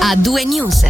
a due news.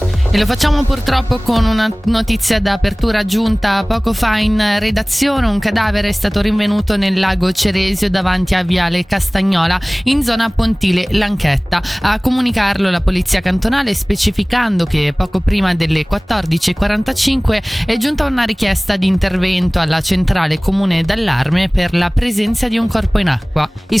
E lo facciamo purtroppo con una notizia d'apertura giunta poco fa in redazione. Un cadavere è stato rinvenuto nel lago Ceresio davanti a Viale Castagnola in zona Pontile Lanchetta. A comunicarlo la polizia cantonale specificando che poco prima delle 14.45 è giunta una richiesta di intervento alla centrale comune d'allarme per la presenza di un corpo in acqua. I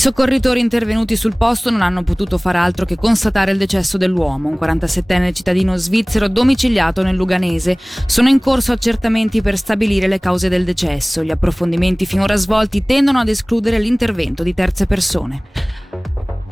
soccorritori intervenuti sul posto non hanno potuto far altro che constatare il decesso dell'uomo, un 47enne cittadino svizzero domiciliato nel Luganese. Sono in corso accertamenti per stabilire le cause del decesso. Gli approfondimenti finora svolti tendono ad escludere l'intervento di terze persone.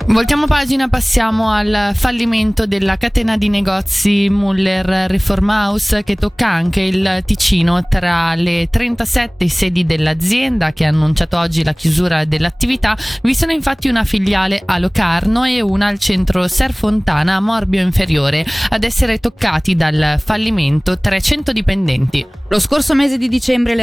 Voltiamo pagina, passiamo al fallimento della catena di negozi Muller Reform House che tocca anche il Ticino. Tra le 37 sedi dell'azienda che ha annunciato oggi la chiusura dell'attività vi sono infatti una filiale a Locarno e una al centro Serfontana a Morbio Inferiore. Ad essere toccati dal fallimento 300 dipendenti. Lo scorso mese di dicembre le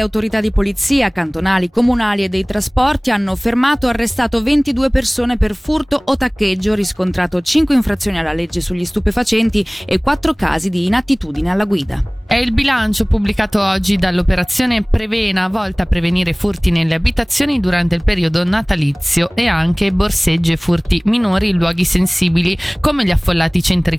autorità di polizia, cantonali, comunali e dei trasporti hanno fermato e arrestato 22 persone per furto o taccheggio, riscontrato 5 infrazioni alla legge sugli stupefacenti e 4 casi di inattitudine alla guida. È il bilancio pubblicato oggi dall'operazione Prevena volta a prevenire furti nelle abitazioni durante il periodo natalizio e anche borseggi e furti minori in luoghi sensibili come gli affollati centri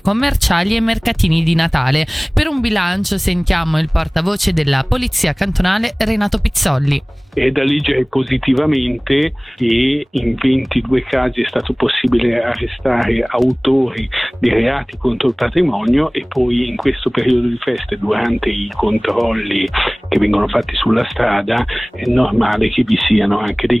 commerciali e mercatini di Natale. Per un bilancio sentiamo il portavoce della Polizia Cantonale Renato Pizzolli. È da leggere positivamente che in 22 casi è stato possibile arrestare autori di reati contro il patrimonio e poi in questo periodo di feste durante i controlli che vengono fatti sulla strada è normale che vi siano anche dei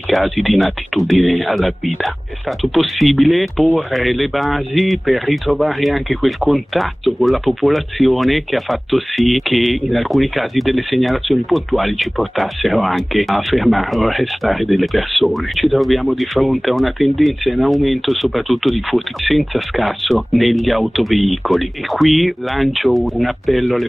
casi di inattitudine alla guida. È stato possibile porre le basi per ritrovare anche quel contatto con la popolazione che ha fatto sì che in alcuni casi delle segnalazioni puntuali ci portassero anche a fermare o arrestare delle persone. Ci troviamo di fronte a una tendenza in aumento soprattutto di furti senza scasso negli autoveicoli e qui lancio un appello alle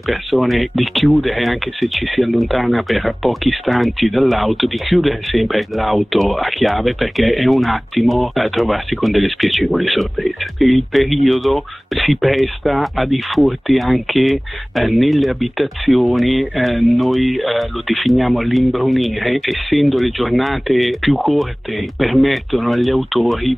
persone di chiudere anche se ci si allontana per pochi istanti dall'auto, di chiudere sempre l'auto a chiave perché è un attimo a trovarsi con delle spiacevoli sorprese. Il periodo si presta a dei furti anche eh, nelle abitazioni, eh, noi eh, lo definiamo all'imbrunire essendo le giornate più corte permettono agli autori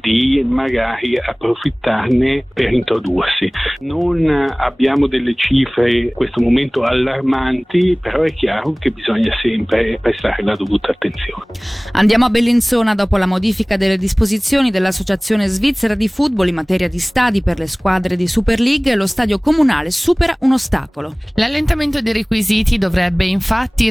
di magari approfittarne per introdursi. Non abbiamo delle cifre in questo momento allarmanti, però è chiaro che bisogna sempre prestare la dovuta attenzione. Andiamo a Bellinzona dopo la modifica delle disposizioni dell'Associazione Svizzera di Football in materia di stadi per le squadre di Super League, lo stadio comunale supera un ostacolo. L'allentamento dei requisiti dovrebbe infatti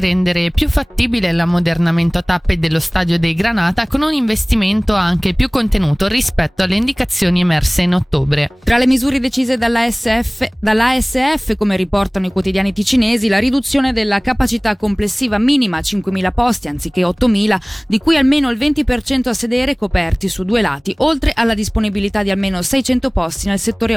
rendere più fattibile l'ammodernamento a tappe dello stadio dei Granata con un investimento anche più contenuto rispetto alle indicazioni emerse in ottobre. Tra le misure decise dall'ASF, dall'ASF come riportano i quotidiani ticinesi, la riduzione della capacità complessiva minima a 5.000 posti anziché 8.000, di cui almeno il 20% a sedere coperti su due lati, oltre alla disponibilità di almeno 600 posti nel settore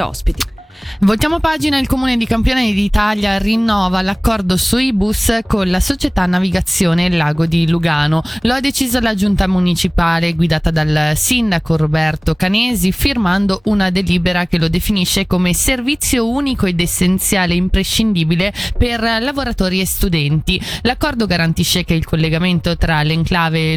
ospiti. Voltiamo pagina, il Comune di Campione d'Italia rinnova l'accordo sui bus con la società Navigazione Lago di Lugano. Lo ha deciso la giunta municipale guidata dal sindaco Roberto Canesi firmando una delibera che lo definisce come servizio unico ed essenziale imprescindibile per lavoratori e studenti. L'accordo garantisce che il collegamento tra l'enclave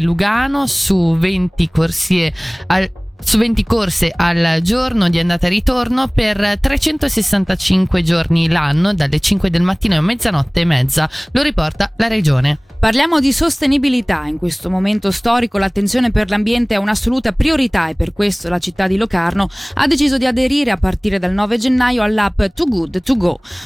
Lugano su 20 corsie al su 20 corse al giorno di andata e ritorno per 365 giorni l'anno, dalle 5 del mattino a mezzanotte e mezza. Lo riporta la regione. Parliamo di sostenibilità. In questo momento storico l'attenzione per l'ambiente è un'assoluta priorità e per questo la città di Locarno ha deciso di aderire a partire dal 9 gennaio all'app Too Good To Go.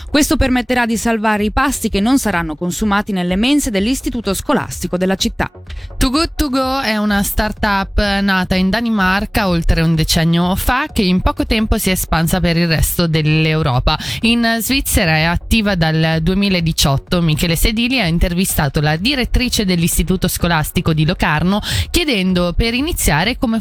Questo permetterà di salvare i pasti che non saranno consumati nelle mense dell'istituto scolastico della città. Too Good To Go è una start-up nata in Danimarca oltre un decennio fa che in poco tempo si è espansa per il resto dell'Europa. In Svizzera è attiva dal 2018. Michele Sedili ha intervistato la direttrice dell'Istituto Scolastico di Locarno chiedendo per iniziare come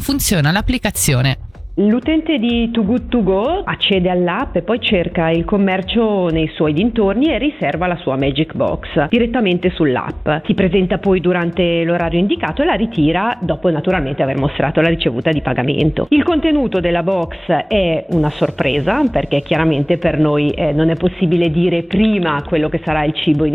funziona l'applicazione. L'utente di Too Good To Go accede all'app e poi cerca il commercio nei suoi dintorni e riserva la sua Magic Box direttamente sull'app. Si presenta poi durante l'orario indicato e la ritira dopo naturalmente aver mostrato la ricevuta di pagamento. Il contenuto della box è una sorpresa perché chiaramente per noi eh, non è possibile dire prima quello che sarà il cibo in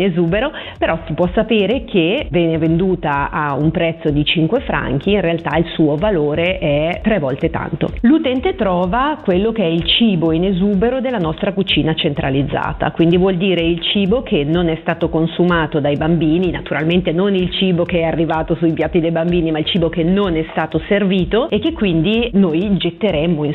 esubero, però si può sapere che viene venduta a un prezzo di 5 franchi, in realtà il suo valore è tre volte tanto l'utente trova quello che è il cibo in esubero della nostra cucina centralizzata, quindi vuol dire il cibo che non è stato consumato dai bambini, naturalmente non il cibo che è arrivato sui piatti dei bambini, ma il cibo che non è stato servito e che quindi noi getteremmo in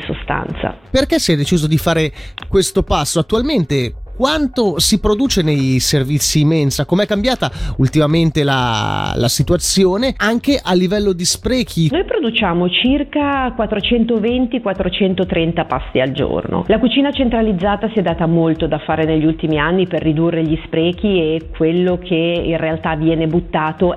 sostanza. Perché si è deciso di fare questo passo? Attualmente quanto si produce nei servizi mensa, com'è cambiata ultimamente la, la, situazione anche a livello di sprechi. Noi produciamo circa 420-430 pasti al giorno. La cucina centralizzata si è data molto da fare negli ultimi anni per ridurre gli sprechi e quello che in realtà viene buttato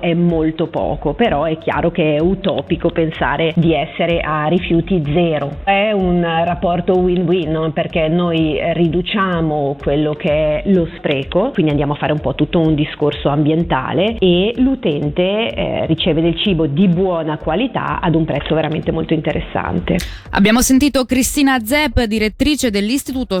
è molto poco, però è chiaro che è utopico pensare di essere a rifiuti zero. È un rapporto win-win perché noi riduciamo quello che è lo spreco, quindi andiamo a fare un po' tutto un discorso ambientale e l'utente eh, riceve del cibo di buona qualità ad un prezzo veramente molto interessante. Abbiamo sentito Cristina Zepp, direttrice dell'Istituto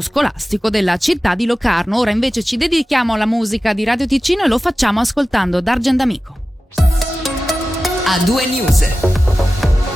Scolastico della città di Locarno. Ora invece ci dedichiamo alla musica di Radio Ticino e lo facciamo ascoltando D'Argent Amico. A due news.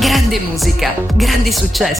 Grande musica, grandi successi.